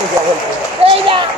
Dạ, dạ.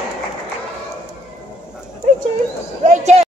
Rachel. Dạ. Rachel.